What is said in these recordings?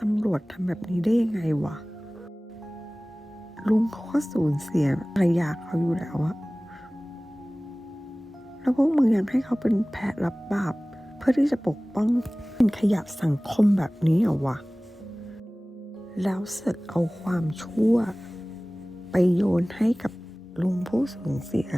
ตำรวจทำแบบนี้ได้ยังไงวะ ลุงเขาก็สูญเสียภรรยาเขาอยู่แล้วอะแล้วพวกมึงยังให้เขาเป็นแพะรับบาป เพื่อที่จะปกป้องเป็นขยะสังคมแบบนี้เหรอวะ แล้วเสึกเอาความชั่ว ไปโยนให้กับลุงผู้สูญเสีย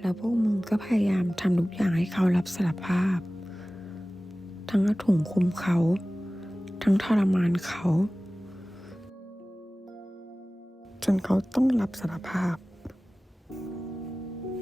แล้วพวกมึงก็พยายามทำทุกอย่างให้เขารับสารภาพ ทั้งถุงคุมเขา ทั้งทรมานเขา จนเขาต้องรับสารภาพ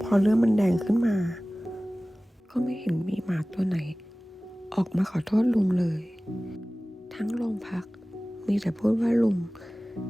พอเรื่องมันแดงขึ้นมา ก็ไม่เห็นมีหมาตัวไหน ออกมาขอโทษลุงเลย ทั้งโรงพักมีแต่พูดว่าลุง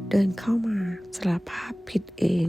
เดินเข้ามาสารภาพผิดเอง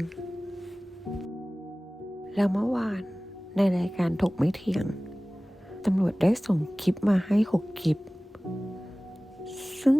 แล้วเมื่อวานในรายการถกไม่เถียง ตำรวจได้ส่งคลิปมาให้หกคลิป ซึ่ง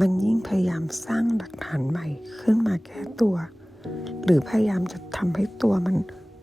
มันยิ่งพยายามสร้างหลักฐานใหม่ขึ้นมาแก้ตัว หรือพยายามจะทำให้ตัวมัน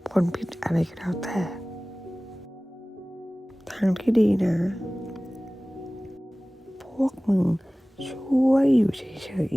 พ้นผิดอะไรก็แล้วแต่ ทางที่ดีนะ พวกมึงช่วยอยู่เฉย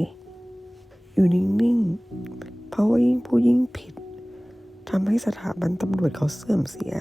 ๆ อยู่นิ่งๆ เพราะว่ายิ่งพูดยิ่งผิดทำให้สถาบันตำรวจเขาเสื่อมเสีย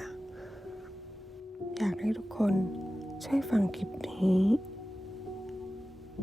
อยากให้ทุกคนช่วยฟังคลิปนี้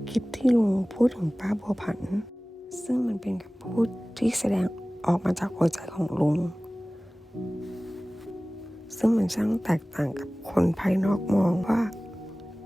คลิปที่ลุงพูดถึงป้าบัวผัน ซึ่งมันเป็นคำพูดที่แสดงออกมาจากหัวใจของลุง ซึ่งมันช่างแตกต่างกับคนภายนอกมองว่า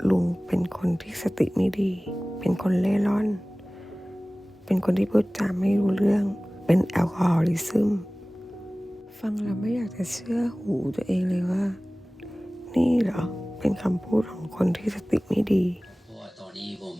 ลุงเป็นคนที่สติไม่ดี เป็นคนเล่ร่อน เป็นคนที่พูดจาไม่รู้เรื่อง เป็นแอลกอฮอลิซึม ฟังแล้วไม่อยากจะเชื่อหูตัวเองเลยว่า นี่เหรอ เป็นคำพูดของคนที่สติไม่ดี เพราะว่าตอนนี้ผม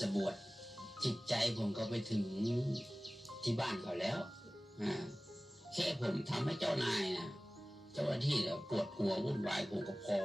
จะบวชจิตใจผมก็ไปถึงที่บ้านเขาแล้วอ่าแค่ผมทำให้เจ้านายนะเจ้าหน้าที่เนี่ยปวดหัววุ่นวายผมก็พอ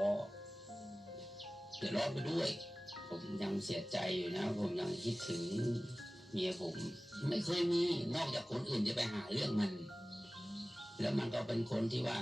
เดือดร้อนไปด้วย ผมยังเสียใจอยู่นะ ผมยังคิดถึงเมียผม ไม่เคยมีนอกจากคนอื่นจะไปหาเรื่องมัน แล้วมันก็เป็นคนที่ว่า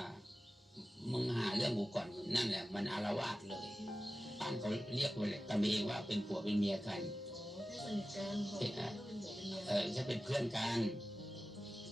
หาเรื่องกูก่อนนั่นแหละมันอารวาสเลยบ้านเขาเรียกกันเองว่าเป็นผัวเป็นเมียกันเอะเอจะเป็นเพื่อนกัน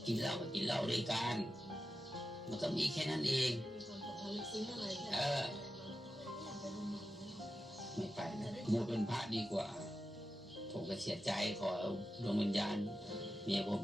กินเหล้าก็กินเหล้าด้วยกันมันก็มีแค่นั้นเองเออไม่ไปนะมูเป็นพระดีกว่า ผมก็เสียใจขอดวงวิญญาณเมียผม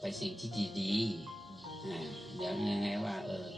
ไปสิ่งที่ดีๆอ่าเดี๋ยวยังไงว่า เออ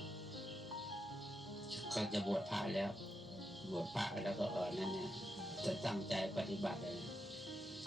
ก็จะบวชพระแล้ว บวชพระแล้วก็เออนั่นเนี่ยจะตั้งใจปฏิบัติเลย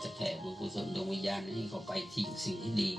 จะแผ่บุญกุศลดวงวิญญาณให้เขาไปทิ้งสิ่งที่ดี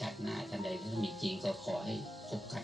ชัดหน้าทันใดถ้ามีจริงก็ขอให้พบกัน